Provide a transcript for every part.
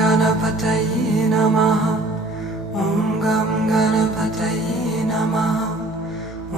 गणपतये नमः ॐ गं गणपतये नमः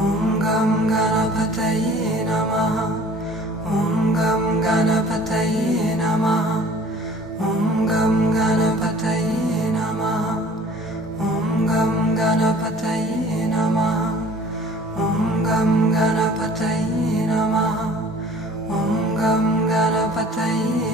ॐ गं गणपतये नमः ॐ गं गणपतये नमः ॐ गं गणपतये नमः ॐ गं गणपतये नमः ॐ गं गणपतये नमः ॐ गं गणपतये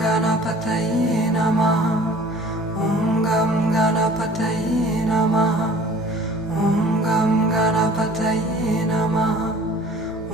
गणपतये नमः ॐ गं गणपतये नमः ॐ गं गणपतये नमः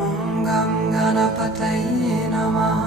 ॐ गं गणपतये नमः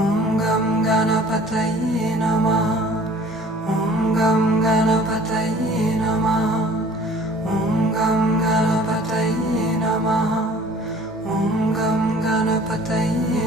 ॐ गं गणपतये नमः ॐ गं गणपतये नमः ॐ गं गणपतये नमः ॐ गं गणपतये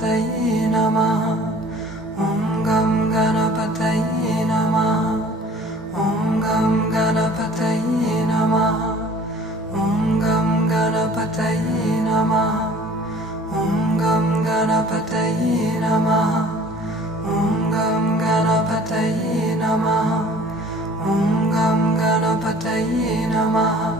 तै नमः।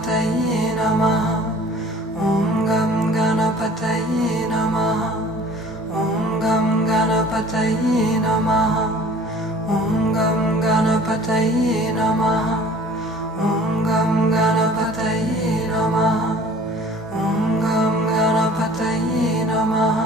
गणपतये नमः ॐ गं गणपतये नमः ॐ गं गणपतये नमः ॐ गं गणपतये नमः ॐ गं गणपतये नमः ॐ गं गणपतये नमः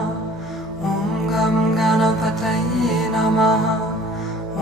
ॐ गं गणपतये नमः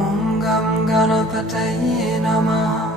ॐ गं गणपतये नमः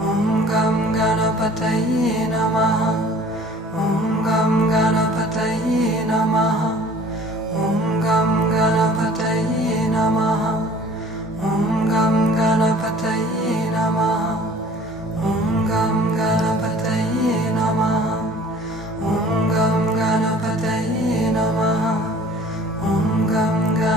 Om Gam Ganapataye Namaha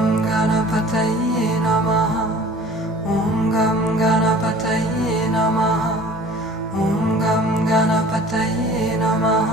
गं गणपतये नमः ॐ गं गणपतये नमः ॐ गं गणपतये नमः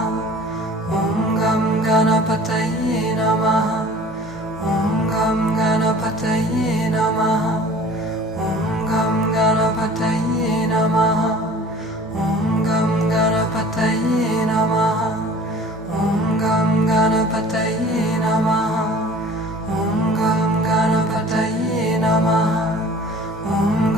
ॐ गं गणपतये नमः ॐ गं गणपतये नमः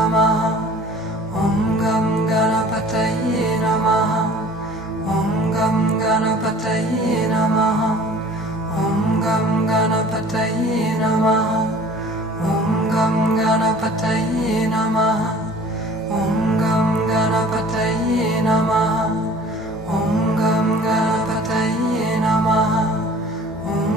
नमः ॐ गं गणपतये नमः ॐ गं गणपतये नमः ॐ गं गणपतये नमः ॐ गं गणपतये नमः ॐ गं गणपतये नमः ॐ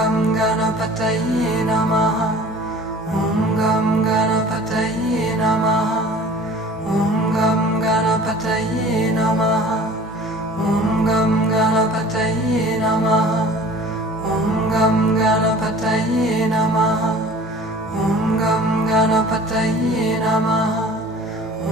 gam ganapataye namaha. Om gam ganapataye namaha. Om gam ganapataye namaha. Om gam ganapataye namaha. Om gam ganapataye namaha. Om gam ganapataye namaha.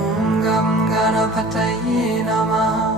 Om gam ganapataye namaha.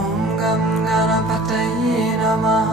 Om gam ganapataye namaha.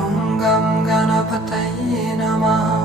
Om Gam Ganapataye Namaha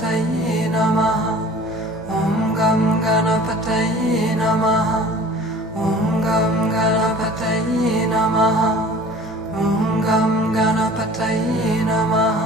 गणपतये नमः ॐ गं गणपतये नमः ॐ गं गणपतये नमः ॐ गं गणपतये नमः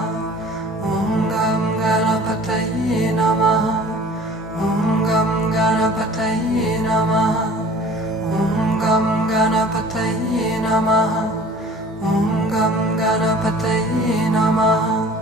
ॐ गं गणपतये नमः ॐ गं गणपतये नमः ॐ गं गणपतये नमः ॐ गं गणपतये नमः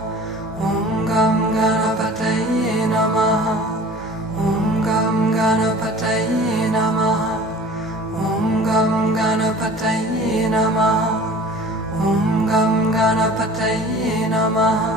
namaha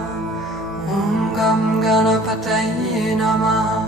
Om Gam Ganapataye namaha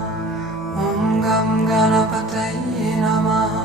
Om Gam Ganapataye namaha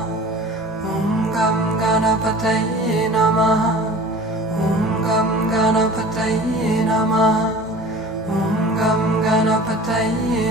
Om Gam Ganapataye namaha Om Gam Ganapataye namaha Om Gam Ganapataye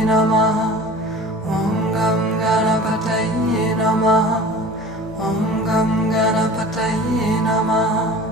namaha Om Gam Ganapataye namaha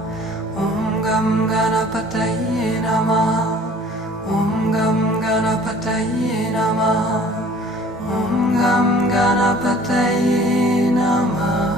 Gam Ganapataye Nama Om Gam Ganapataye Nama Om Gam Ganapataye Namah.